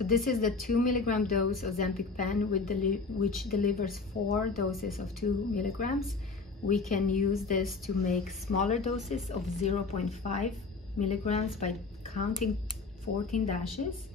So this is the two milligram dose Ozempic pen deli which delivers four doses of two milligrams. We can use this to make smaller doses of 0.5 milligrams by counting 14 dashes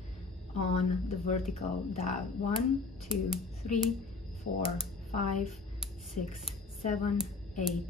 on the vertical dial. One, two, three, four, five, six, seven, eight,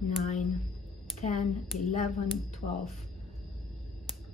nine, 10, 11, 12,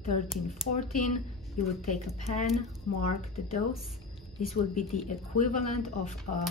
13, 14. You would take a pen, mark the dose. This will be the equivalent of a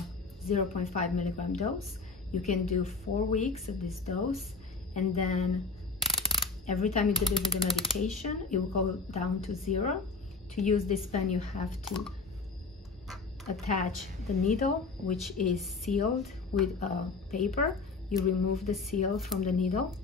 0.5 milligram dose. You can do four weeks of this dose and then every time you deliver the medication, it will go down to zero. To use this pen, you have to attach the needle, which is sealed with a paper. You remove the seal from the needle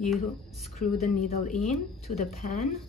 you screw the needle in to the pen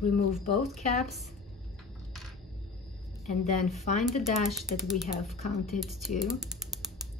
remove both caps and then find the dash that we have counted to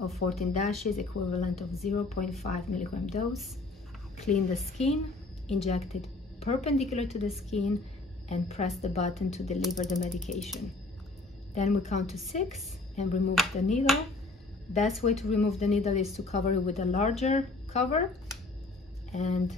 of 14 dashes equivalent of 0.5 milligram dose. Clean the skin inject it perpendicular to the skin and press the button to deliver the medication. Then we count to six and remove the needle. Best way to remove the needle is to cover it with a larger cover and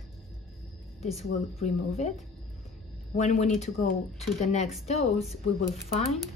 this will remove it. When we need to go to the next dose, we will find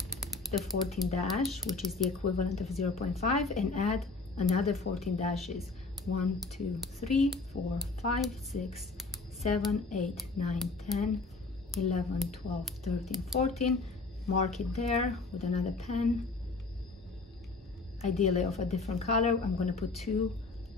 the 14 dash, which is the equivalent of 0.5 and add another 14 dashes. 1, 2, 3, 4, 5, 6, 7, 8, 9, 10, 11, 12, 13, 14. Mark it there with another pen ideally of a different color. I'm going to put two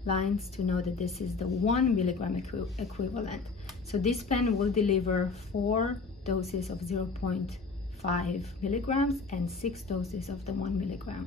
lines to know that this is the one milligram equi equivalent. So this pen will deliver four doses of 0.5 milligrams and six doses of the one milligram.